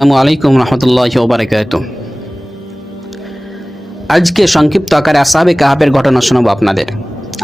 আলাইকুম রহমতুল্লাহ আজকে সংক্ষিপ্ত আকারে আসাবে কাহাবের ঘটনা শোনাবো আপনাদের।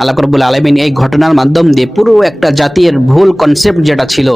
আলাকরবুল করবুল আলমিন এই ঘটনার মাধ্যম দিয়ে পুরো একটা জাতির ভুল কনসেপ্ট যেটা ছিল,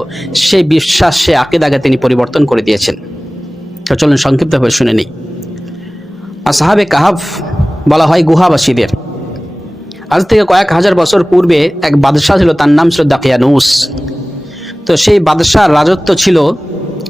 সেই বিশ্বাস সে আকেদাকে তিনি পরিবর্তন করে দিয়েছেন। তো চলুন সংক্ষিপ্তভাবে শুনে নিই। আসাহাবে কাহাব বলা হয় গুহাবাসীদের। আজ থেকে কয়েক হাজার বছর পূর্বে এক বাদশাহ ছিল, তার নাম ছিল দাকিয়ানুস। তো সেই বাদশার রাজত্ব ছিল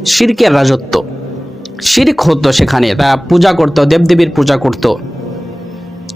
শিরকের রাজত্ব। শিরক হতো সেখানে, তারা পূজা করতো, দেবদেবীর পূজা করত।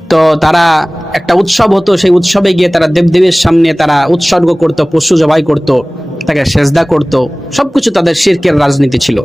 তো তারা একটা উৎসব হতো, সেই উৎসবে গিয়ে তারা দেবদেবীর সামনে তারা উৎসর্গ করত, পশু জবাই করত, তাকে সেজদা করত সব কিছু তাদের শিরকের রাজনীতি ছিল।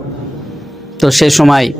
তো সেই সময়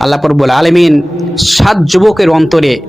আল্লাহ পরবুল আলমিন সাত যুবকের অন্তরে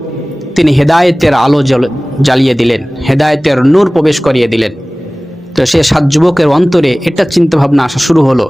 তিনি হেদায়েতের আলো জ্বল- জ্বালিয়ে দিলেন, হেদায়েতের নূর প্রবেশ করিয়ে দিলেন। তো সে সাত যুবকের অন্তরে এটা চিন্তা ভাবনা আসা শুরু হলো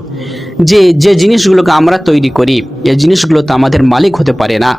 যে যে জিনিসগুলোকে আমরা তৈরি করি এই জিনিসগুলো তো আমাদের মালিক হতে পারে না।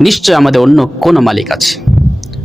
নিশ্চয় আমাদের অন্য কোনো মালিক আছে।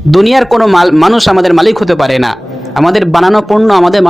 দুনিয়ার কোনো মানুষ আমাদের মালিক হতে পারে না। আমাদের বানানো পণ্য আমাদের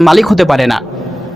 মালিক হতে পারে না।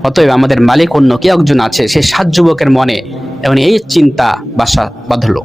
অতএব আমাদের মালিক অন্য কে একজন আছে, সে সাত যুবকের মনে এবং এই চিন্তা বাসা বাঁধলো।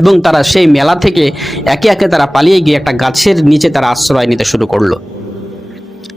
এবং তারা সেই মেলা থেকে একে একে তারা পালিয়ে গিয়ে একটা গাছের নিচে তারা আশ্রয় নিতে শুরু করল।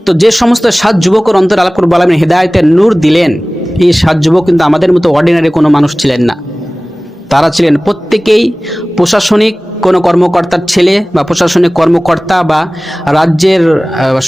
তো যে সমস্ত সাত যুবকের অন্তর আলাপ করব আলমিন হৃদায়তের নূর দিলেন, এই সাত যুবক কিন্তু আমাদের মতো অর্ডিনারি কোনো মানুষ ছিলেন না। তারা ছিলেন প্রত্যেকেই প্রশাসনিক কোনো কর্মকর্তার ছেলে বা প্রশাসনিক কর্মকর্তা বা রাজ্যের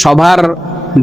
সভার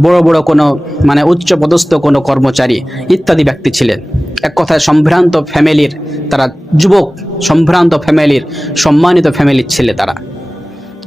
বড় বড় কোনো মানে উচ্চ পদস্থ কোনো কর্মচারী ইত্যাদি ব্যক্তি ছিলেন। এক কথায় সম্ভ্রান্ত ফ্যামিলির তারা যুবক, সম্ভ্রান্ত ফ্যামিলির সম্মানিত ফ্যামিলির ছেলে তারা।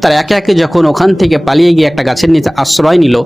তারা একে একে যখন ওখান থেকে পালিয়ে গিয়ে একটা গাছের নিচে আশ্রয় নিল,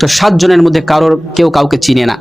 তো সাতজনের মধ্যে কারোর কেউ কাউকে চিনে না।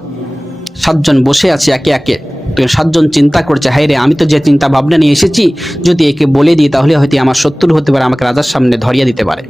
সাতজন বসে আছে একে একে। তো সাতজন চিন্তা করছে হাই রে, আমি তো যে চিন্তা ভাবনা নিয়ে এসেছি, যদি একে বলে দিই তাহলে হয়তো আমার শত্রু হতে পারে, আমাকে রাজার সামনে ধরিয়ে দিতে পারে।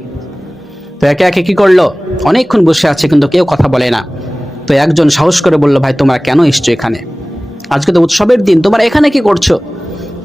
তো একে একে কী করল? অনেকক্ষণ বসে আছে, কিন্তু কেউ কথা বলে না। তো একজন সাহস করে বলল, ভাই, তোমরা কেন এসছো এখানে? আজকে তো উৎসবের দিন, তোমরা এখানে কি করছ?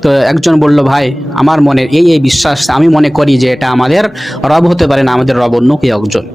তো একজন বলল, ভাই, আমার মনের এই এই বিশ্বাস, আমি মনে করি যে এটা আমাদের রব হতে পারে না, আমাদের রব অন্য কেউ একজন।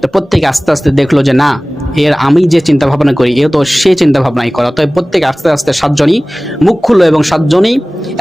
তো প্রত্যেকে আস্তে আস্তে দেখল যে না, এর আমি যে চিন্তা ভাবনা করি এ তো সে চিন্তা ভাবনাই করা। তো প্রত্যেকে আস্তে আস্তে সাতজনই মুখ খুললো এবং সাতজনই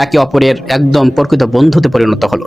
একে অপরের একদম প্রকৃত বন্ধুতে পরিণত হলো।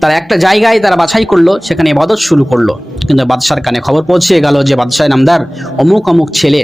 তারা একটা জায়গায় তারা বাছাই করল, সেখানে ইবাদত শুরু করল। কিন্তু বাদশার কানে খবর পৌঁছে গেল যে বাদশাহ নামদার অমুক অমুক ছেলে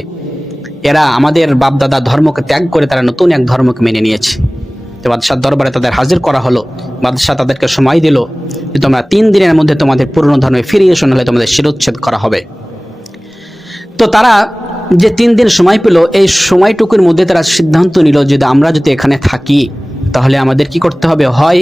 এরা আমাদের বাপদাদার ধর্মকে ত্যাগ করে তারা নতুন এক ধর্মকে মেনে নিয়েছে। তো বাদশাহ দরবারে তাদের হাজির করা হলো। বাদশাহ তাদেরকে সময় দিল যে তোমরা তিন দিনের মধ্যে তোমাদের পুরনো ধর্মে ফিরে এসো, নাহলে তোমাদের শিরোচ্ছেদ করা হবে। তো তারা যে তিন দিন সময় পেল, এই সময়টুকুর মধ্যে তারা সিদ্ধান্ত নিল যে আমরা যদি এখানে থাকি, তাহলে আমাদের কি করতে হবে? হয়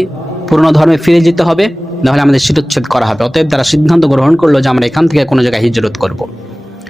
পুরনো ধর্মে ফিরে যেতে হবে, নাহলে আমাদের শিরোচ্ছেদ করা হবে। অতএব তারা সিদ্ধান্ত গ্রহণ করল যে আমরা এখান থেকে কোনো জায়গায় হিজরত করব।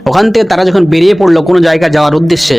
ওখান থেকে তারা যখন বেরিয়ে পড়ল কোনো জায়গায় যাওয়ার উদ্দেশ্যে,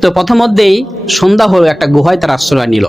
তো প্রথমধ্যেই সন্ধ্যা হলো, একটা গুহায় তারা আশ্রয় নিল।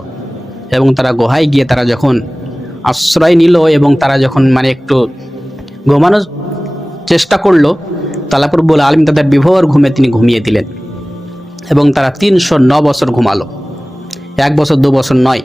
এবং তারা গুহায় গিয়ে তারা যখন আশ্রয় নিল এবং তারা যখন মানে একটু ঘুমানোর চেষ্টা করল তালাপুরবুল আলম তাদের বিভোর ঘুমে তিনি ঘুমিয়ে দিলেন এবং তারা তিনশো ন বছর ঘুমালো। এক বছর, দু বছর নয়,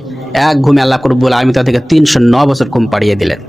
এক ঘুমে আল্লাহ করবুল আলমী তাদেরকে তিনশো ন বছর ঘুম পাড়িয়ে দিলেন।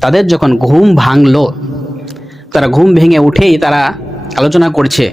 তাদের যখন ঘুম ভাঙলো তারা ঘুম ভেঙে উঠেই তারা আলোচনা করছে।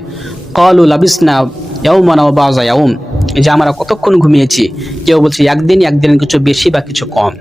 কলুল আবিসনা ইয়াউমানা বাজা ইয়াউম। যে, আমরা কতক্ষণ ঘুমিয়েছি? কেউ বলছে, একদিন একদিন কিছু বেশি বা কিছু কম।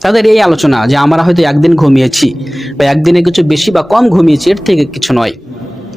তাদের এই আলোচনা যে, আমরা হয়তো একদিন ঘুমিয়েছি বা একদিনে কিছু বেশি বা কম ঘুমিয়েছি, এর থেকে কিছু নয়।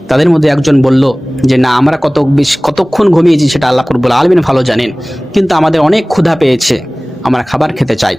তাদের মধ্যে একজন বলল যে, না, আমরা কত বেশি, কতক্ষণ ঘুমিয়েছি সেটা আল্লাহ করবুল আলমিন ভালো জানেন। কিন্তু আমাদের অনেক ক্ষুধা পেয়েছে। আমরা খাবার খেতে চাই।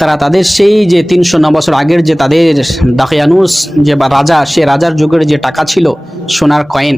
তারা তাদের সেই যে তিনশো বছর আগের যে তাদের দাকিয়ানুস যে বা রাজা, সে রাজার যুগের যে টাকা ছিল সোনার কয়েন,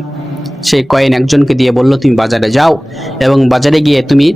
সেই কয়েন একজনকে দিয়ে বলল, তুমি বাজারে যাও এবং বাজারে গিয়ে তুমি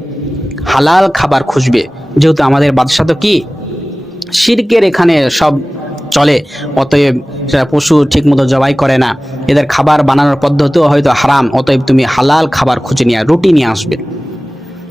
হালাল খাবার খুঁজবে। যেহেতু আমাদের বাদশা তো কি? শিরকের এখানে সব চলে, অতএব পশু ঠিকমতো জবাই করে না। এদের খাবার বানানোর পদ্ধতিও হয়তো হারাম, অতএব তুমি হালাল খাবার খুঁজে নিয়ে, রুটি নিয়ে আসবে।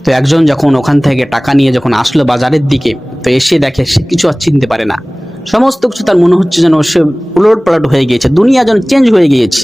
তো একজন যখন ওখান থেকে টাকা নিয়ে যখন আসলো বাজারের দিকে, তো এসে দেখে সে কিছু আর চিনতে পারে না। সমস্ত কিছু তার মনে হচ্ছে যেন সে উলট পালট হয়ে গিয়েছে, দুনিয়া যেন চেঞ্জ হয়ে গিয়েছে।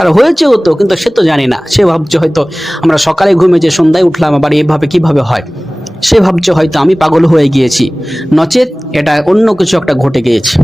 আর হয়েছেও তো, কিন্তু সে তো জানে না। সে ভাবছে হয়তো আমরা সকালে ঘুমেছে সন্ধ্যায় উঠলাম, আবার এভাবে কীভাবে হয়? সে ভাবছে হয়তো আমি পাগল হয়ে গিয়েছি। নচেত এটা অন্য কিছু একটা ঘটে গিয়েছে।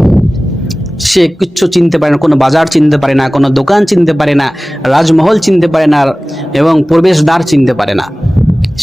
সে কিচ্ছু চিনতে পারে না, কোনো বাজার চিনতে পারে না, কোনো দোকান চিনতে পারে না, রাজমহল চিনতে পারে না, এবং প্রবেশদ্বার চিনতে পারে না।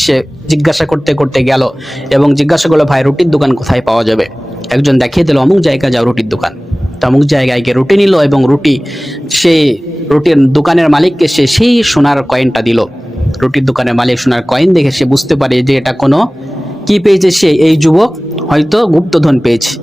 সে জিজ্ঞাসা করতে করতে গেল এবং জিজ্ঞাসা করল, ভাই, রুটির দোকান কোথায় পাওয়া যাবে? একজন দেখিয়ে দিল, অমুক জায়গায় যাও রুটির দোকান। তো অমুক জায়গায় গিয়ে রুটি নিল এবং রুটি সে রুটির দোকানের মালিককে সে সেই সোনার কয়েনটা দিল। রুটির দোকানের মালিক সোনার কয়েন দেখে সে বুঝতে পারে যে এটা কোনো, কি পেয়েছে সে? এই যুবক হয়তো গুপ্তধন পেয়েছে।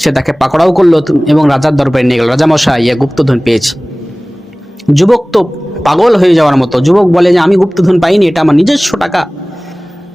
সে তাকে পাকড়াও করল এবং রাজার দরবারে নিয়ে গেল, রাজামশাই ইয়ে গুপ্তধন পেয়েছে। যুবক তো পাগল হয়ে যাওয়ার মতো। যুবক বলে যে, আমি গুপ্তধন পাইনি, এটা আমার নিজস্ব টাকা।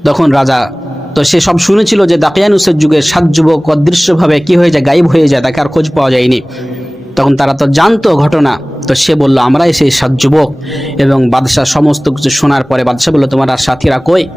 তখন রাজা, তো সে সব শুনেছিল যে, দাকিয়ানুসের যুগে সাত যুবক অদৃশ্যভাবে কি হয়ে যায়, গায়েব হয়ে যায়, তাকে আর খোঁজ পাওয়া যায়নি। তখন তারা তো জানতো ঘটনা, তো সে বলল, আমরাই সেই সাত যুবক। এবং বাদশাহ সমস্ত কিছু শোনার পরে বাদশাহ বলল, তোমার আর সাথীরা কই?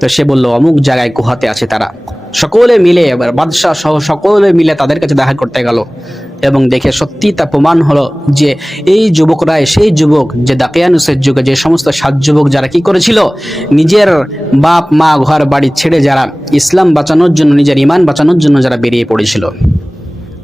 তো সে বলল, অমুক জায়গায় গুহাতে আছে তারা। সকলে মিলে এবার বাদশাহ সহ সকলে মিলে তাদের কাছে দেখা করতে গেল। এবং দেখে সত্যি তা প্রমাণ হলো যে এই যুবকরাই সেই যুবক যে দাকিয়ানুসের যুগে যে সমস্ত সাত যুবক যারা কি করেছিল, নিজের বাপ, মা, ঘর, বাড়ি ছেড়ে যারা ইসলাম বাঁচানোর জন্য, নিজের ইমান বাঁচানোর জন্য যারা বেরিয়ে পড়েছিল।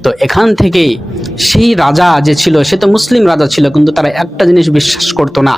তো এখান থেকেই সেই রাজা যে ছিল, সে তো মুসলিম রাজা ছিল, কিন্তু তারা একটা জিনিস বিশ্বাস করতো না।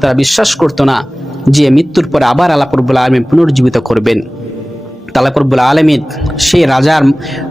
তারা বিশ্বাস করতো না যে মৃত্যুর পরে আবার আলাপুরবুল আলমী পুনর্জীবিত করবেন। তালাকুরবুল আলমিন সেই রাজার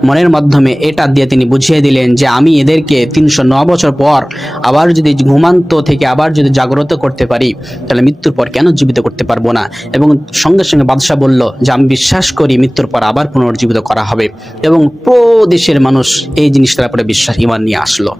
মনের মাধ্যমে এটা দিয়ে তিনি বুঝিয়ে দিলেন যে আমি এদেরকে তিনশো ন বছর পর আবার যদি ঘুমান্ত থেকে আবার যদি জাগ্রত করতে পারি, তাহলে মৃত্যুর পর কেন জীবিত করতে পারব না? এবং সঙ্গে সঙ্গে বাদশাহ বলল, যে আমি বিশ্বাস করি মৃত্যুর পর আবার পুনর্জীবিত করা হবে। এবং পুরো দেশের মানুষ এই জিনিসটার উপরে বিশ্বাস ইমান নিয়ে আসলো।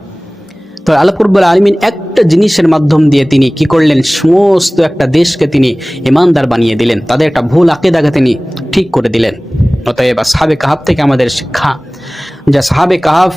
তো আল্লাহরবুল আলমিন একটা জিনিসের মাধ্যম দিয়ে তিনি কি করলেন? সমস্ত একটা দেশকে তিনি ইমানদার বানিয়ে দিলেন। তাদের একটা ভুল আকেদাকে তিনি ঠিক করে দিলেন। অতএব সাহাবে কাহাব থেকে আমাদের শিক্ষা। যা সাহাবে কাহাব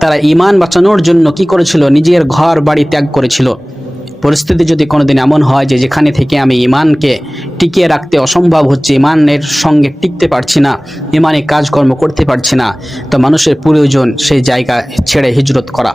তারা ইমান বাঁচানোর জন্য কি করেছিল? নিজের ঘর বাড়ি ত্যাগ করেছিল। পরিস্থিতি যদি কোনোদিন এমন হয় যে যেখানে থেকে আমি ইমানকে টিকিয়ে রাখতে অসম্ভব হচ্ছে, ইমানের সঙ্গে টিকতে পারছি না ইমানে কাজকর্ম করতে পারছি না, তো মানুষের প্রয়োজন সেই জায়গা ছেড়ে হিজরত করা।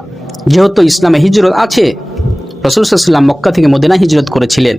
যেহেতু ইসলামে হিজরত আছে রসুলাম মক্কা থেকে মদিনা হিজরত করেছিলেন,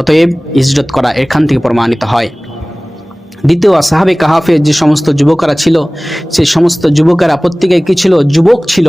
অতএব হিজরত করা এখান থেকে প্রমাণিত হয়। দ্বিতীয়, সাহাবে কাহাফে যে সমস্ত যুবকরা ছিল, সেই সমস্ত যুবকেরা প্রত্যেকে কি ছিল? যুবক ছিল।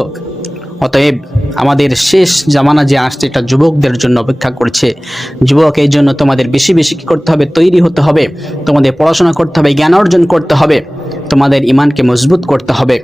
অতএব আমাদের শেষ জামানা যে আসছে, এটা যুবকদের জন্য অপেক্ষা করছে। যুবক, এই জন্য তোমাদের বেশি বেশি কী করতে হবে? তৈরি হতে হবে। তোমাদের পড়াশোনা করতে হবে, জ্ঞান অর্জন করতে হবে। তোমাদের ইমানকে মজবুত করতে হবে।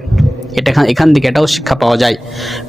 এটা এখান- থেকে এটাও শিক্ষা পাওয়া যায়।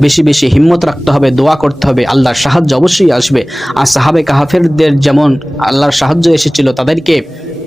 বেশি বেশি হিম্মত রাখতে হবে, দোয়া করতে হবে। আল্লাহর সাহায্য অবশ্যই আসবে। আর সাহাবে কাহাফেরদের যেমন আল্লাহর সাহায্য এসেছিল তাদেরকে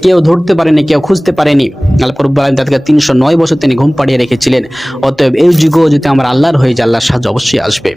কেউ ধরতে পারেনি, কেউ খুঁজতে পারেনি। আল্লাহ রব্বুল আলম তাদেরকে তিনশো নয় বছর তিনি ঘুম পাড়িয়ে রেখেছিলেন। অতএব এই যুগও যদি আমরা আল্লাহর হয়ে যায় আল্লাহর সাহায্য অবশ্যই আসবে।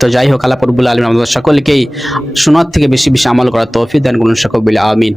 তো যাই হোক, আল্লাহ রব্বুল আলম আমাদের সকলকেই সোনার থেকে বেশি বেশি আমল করার তৌফিক দেন করুন সকল আমিন।